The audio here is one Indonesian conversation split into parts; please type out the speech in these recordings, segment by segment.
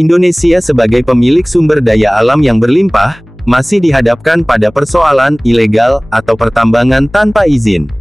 Indonesia sebagai pemilik sumber daya alam yang berlimpah, masih dihadapkan pada persoalan ilegal atau pertambangan tanpa izin.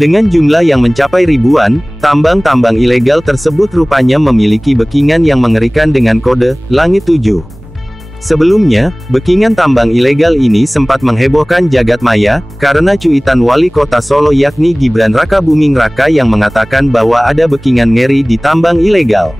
Dengan jumlah yang mencapai ribuan, tambang-tambang ilegal tersebut rupanya memiliki bekingan yang mengerikan dengan kode Langit 7. Sebelumnya, bekingan tambang ilegal ini sempat menghebohkan jagat maya, karena cuitan wali kota Solo yakni Gibran Raka Buming Raka yang mengatakan bahwa ada bekingan ngeri di tambang ilegal.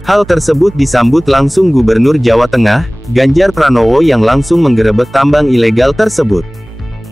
Hal tersebut disambut langsung Gubernur Jawa Tengah, Ganjar Pranowo yang langsung menggerebek tambang ilegal tersebut.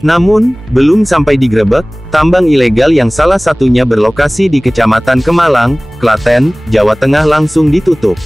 Namun, belum sampai digerebek, tambang ilegal yang salah satunya berlokasi di Kecamatan Kemalang, Klaten, Jawa Tengah langsung ditutup.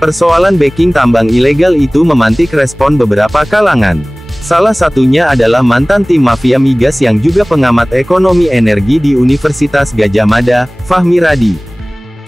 Persoalan backing tambang ilegal itu memantik respon beberapa kalangan. Salah satunya adalah mantan tim mafia migas yang juga pengamat ekonomi energi di Universitas Gajah Mada, Fahmi Radi.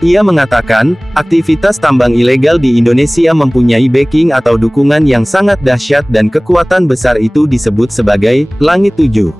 Ia mengatakan, aktivitas tambang ilegal di Indonesia mempunyai backing atau dukungan yang sangat dahsyat dan kekuatan besar itu disebut sebagai Langit Tujuh.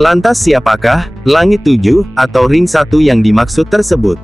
Lantas siapakah Langit Tujuh atau Ring Satu yang dimaksud tersebut?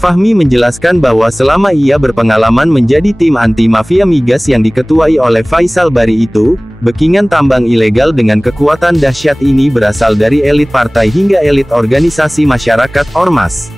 Fahmi menjelaskan bahwa selama ia berpengalaman menjadi tim anti-mafia migas yang diketuai oleh Faisal Bari itu, bekingan tambang ilegal dengan kekuatan dahsyat ini berasal dari elit partai hingga elit organisasi masyarakat Ormas.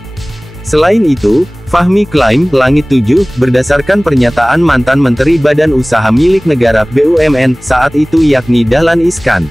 Selain itu, Fahmi klaim, Langit 7, berdasarkan pernyataan mantan Menteri Badan Usaha Milik Negara BUMN, saat itu yakni Dahlan Iskan.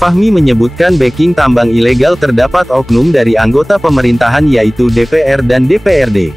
Fahmi menyebutkan backing tambang ilegal terdapat oknum dari anggota pemerintahan yaitu DPR dan DPRD.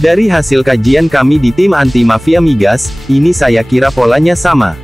Dari hasil kajian kami di tim anti-mafia migas, ini saya kira polanya sama.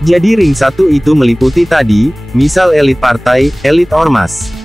Jadi ring satu itu meliputi tadi, misal elit partai, elit ormas.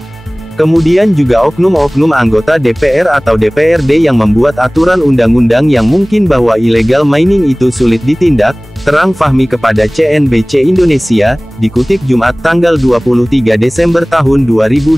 Kemudian juga oknum-oknum anggota DPR atau DPRD yang membuat aturan undang-undang yang mungkin bahwa illegal mining itu sulit ditindak, terang Fahmi kepada CNBC Indonesia, dikutip Jumat tanggal 23 Desember tahun 2022.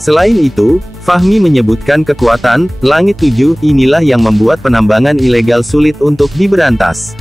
Selain itu, Fahmi menyebutkan kekuatan, langit tujuh, inilah yang membuat penambangan ilegal sulit untuk diberantas.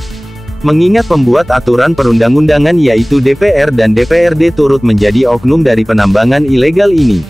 Mengingat pembuat aturan perundang-undangan yaitu DPR dan DPRD turut menjadi oknum dari penambangan ilegal ini.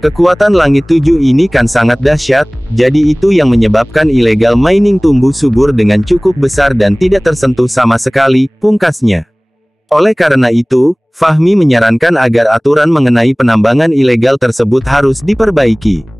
Kekuatan langit tujuh ini kan sangat dahsyat, jadi itu yang menyebabkan ilegal mining tumbuh subur dengan cukup besar dan tidak tersentuh sama sekali, pungkasnya. Oleh karena itu, Fahmi menyarankan agar aturan mengenai penambangan ilegal tersebut harus diperbaiki.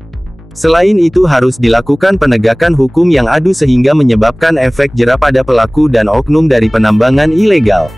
Selain itu harus dilakukan penegakan hukum yang adu sehingga menyebabkan efek jerah pada pelaku dan oknum dari penambangan ilegal.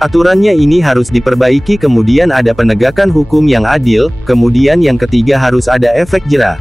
Aturannya ini harus diperbaiki kemudian ada penegakan hukum yang adil, kemudian yang ketiga harus ada efek jerah.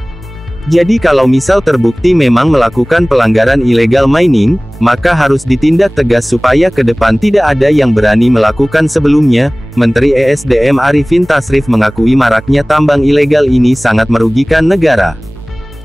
Jadi kalau misal terbukti memang melakukan pelanggaran ilegal mining, maka harus ditindak tegas supaya ke depan tidak ada yang berani melakukan sebelumnya, Menteri ESDM Arifin Tasrif mengakui maraknya tambang ilegal ini sangat merugikan negara.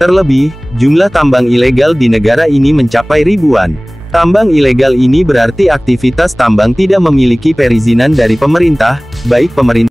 Terlebih, jumlah tambang ilegal di negara ini mencapai ribuan. Tambang ilegal ini berarti aktivitas tambang tidak memiliki perizinan dari pemerintah, baik pemerintah